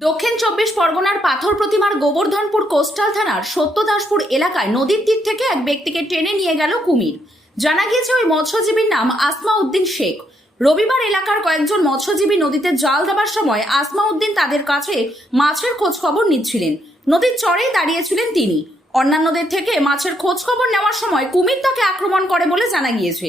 দক্ষিণ চব্বিশ পরগনার পাথর প্রতিমার গোবর্ধনপুর কোস্টাল থানার সত্যদাসপুর এলাকায় নদীর তীর থেকে এক ব্যক্তিকে টেনে নিয়ে গেল কুমির। জানা গিয়েছে ওই মৎস্যজীবীর নাম আসমা উদ্দিন শেখ। রবিবার এলাকার কয়েকজন মৎস্যজীবী নদীতে জাল দেবার সময় আসমা উদ্দিন তাদের কাছে মাছের খোঁজ খবর নিচ্ছিলেন। নদীর চরেই দাঁড়িয়েছিলেন তিনি। অন্যান্যদের থেকে মাছের খোঁজ খবর নেওয়ার সময় কুমির তাকে আক্রমণ করে বলে জানা গিয়েছে।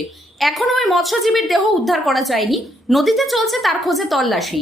এখনও ওই মৎস্যজীবীর দেহ উদ্ধার করা যায়নি। নদীতে চলছে তার খোঁজে তল্লাশি।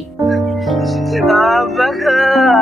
Abaka,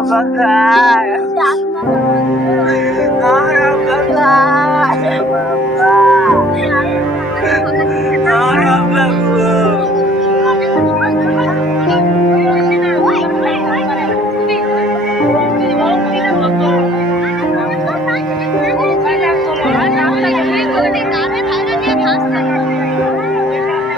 abaka.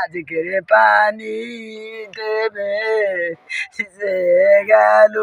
আজকের পানি দেবে সে গেল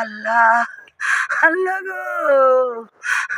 আল্লাহ আল্লাহ গো।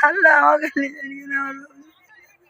আল্লাহ আমাকে।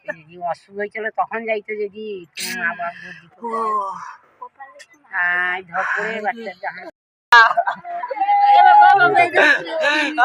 যদি অসুখ হয়েছিল তখন যাইতো যদি আর ধর করে বাচ্চা জাহান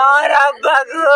আমার আব্বা গো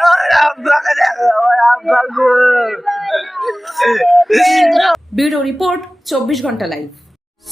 আমার আব্বা ব্যুরো রিপোর্ট চব্বিশ ঘণ্টা live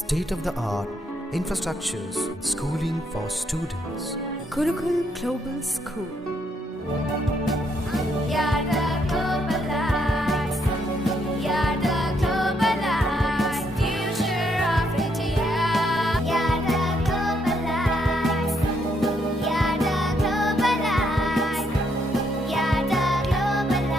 state of the art infrastructures, schooling for students. Gurukul Global School.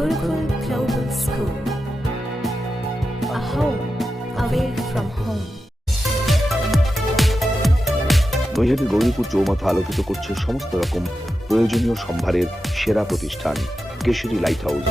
Gurukul Global School. A home, away from home. Naihati Gouripur চৌমাথা আলোকিত করছে সমস্ত রকম প্রয়োজনীয় সম্ভারের সেরা প্রতিষ্ঠান, কেশরী লাইট হাউস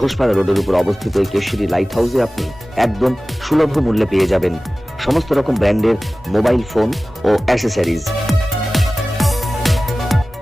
ঘোষপাড়া রোডের উপর অবস্থিত এই কেশরী লাইট হাউসে আপনি একদম সুলভ মূল্যে পেয়ে যাবেন সমস্ত রকম ব্র্যান্ডের মোবাইল ফোন ও অ্যাসেসরিজ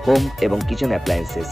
হোম এবং কিচেন অ্যাপ্লায়েন্সেস